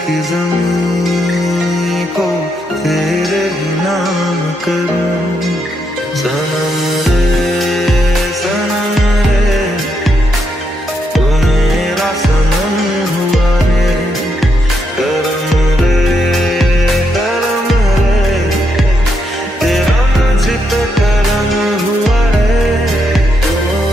की ज़मीन को तेरे नाम करूँ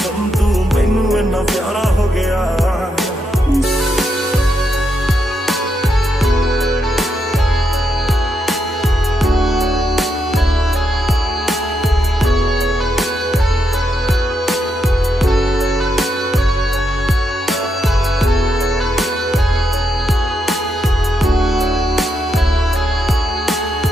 from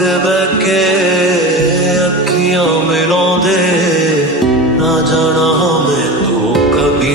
ਤੇ ਬਹਿ ਕੇ ਅੱਖੀਆਂ ਮਿਲਾਉਂਦੇ, ਨਾ ਜਾਣਾ ਮੈਨੂੰ ਕਦੀ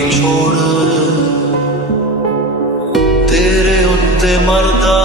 ਤੇਰੇ ਉੱਤੇ ਮਰਦਾ,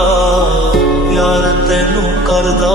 ਯਾਰ ਤੈਨੂੰ ਕਰਦਾ,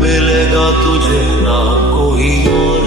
ਮਿਲੇਗਾ ਤੁਝੇ ਨਾ ਕੋਈ ਹੋਰ।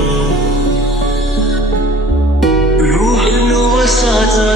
ਰੂਹ ਨੂੰ ਵਸਾਦਾ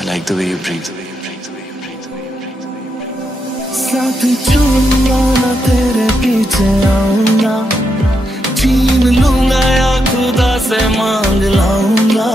I like the way you breathe. साथ चूमना तेरे पीछे आऊँगा छीन लूँगा या खुदा से मांग लाऊँगा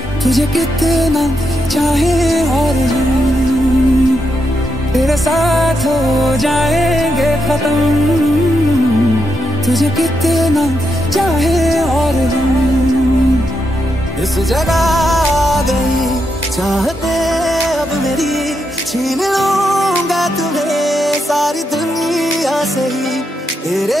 छीन लूँगा तुम्हें सारी दुनिया से ही। तेरे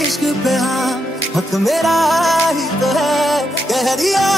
इश्क पे हाँ हक मेरा ही तो है। कह दिया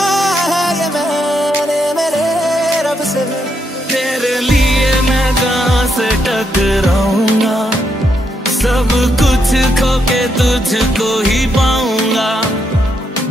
है ये मैंने मेरे रब से। तेरे लिए मैं कहाँ से टकराऊँगा, सब कुछ खो के तुझको ही पाऊँगा।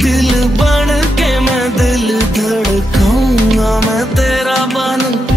दिल बन के मैं दिल धड़काऊँगा, मैं तेरा बनूँगा।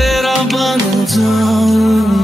that I'm bundled down.